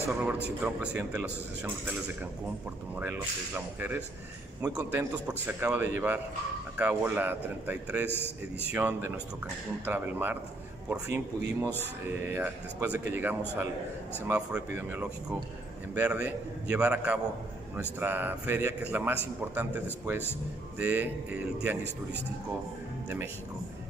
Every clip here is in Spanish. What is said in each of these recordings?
Soy Roberto Cintrón, presidente de la Asociación de Hoteles de Cancún, Puerto Morelos Isla Mujeres. Muy contentos porque se acaba de llevar a cabo la 33 edición de nuestro Cancún Travel Mart. Por fin pudimos, eh, después de que llegamos al semáforo epidemiológico en verde, llevar a cabo nuestra feria, que es la más importante después del Tianguis Turístico de México.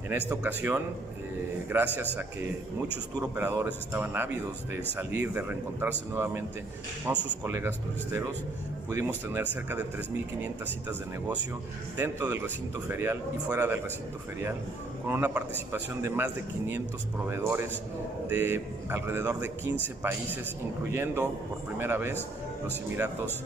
En esta ocasión, eh, gracias a que muchos tour operadores estaban ávidos de salir, de reencontrarse nuevamente con sus colegas turisteros, pudimos tener cerca de 3.500 citas de negocio dentro del recinto ferial y fuera del recinto ferial, con una participación de más de 500 proveedores de alrededor de 15 países, incluyendo por primera vez los Emiratos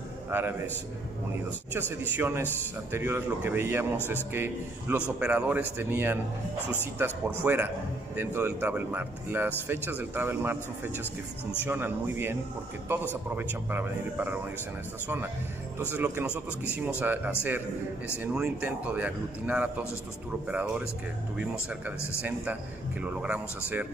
Árabes Unidos. Muchas ediciones anteriores lo que veíamos es que los operadores tenían sus citas por fuera dentro del Travel Mart. Las fechas del Travel Mart son fechas que funcionan muy bien porque todos aprovechan para venir y para reunirse en esta zona. Entonces lo que nosotros quisimos hacer es en un intento de aglutinar a todos estos tour operadores que tuvimos cerca de 60 que lo logramos hacer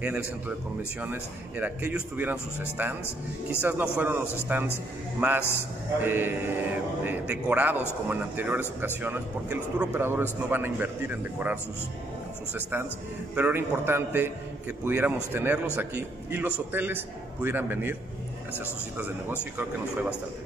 en el centro de convenciones, era que ellos tuvieran sus stands. Quizás no fueron los stands más eh, decorados como en anteriores ocasiones, porque los tour operadores no van a invertir en decorar sus, sus stands, pero era importante que pudiéramos tenerlos aquí y los hoteles pudieran venir a hacer sus citas de negocio y creo que nos fue bastante.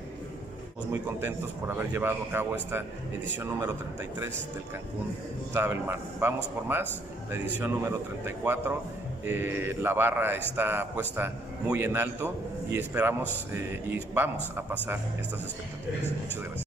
Estamos muy contentos por haber llevado a cabo esta edición número 33 del Cancún Travel Mart. Vamos por más, la edición número 34. Eh, la barra está puesta muy en alto y esperamos eh, y vamos a pasar estas expectativas. Muchas gracias.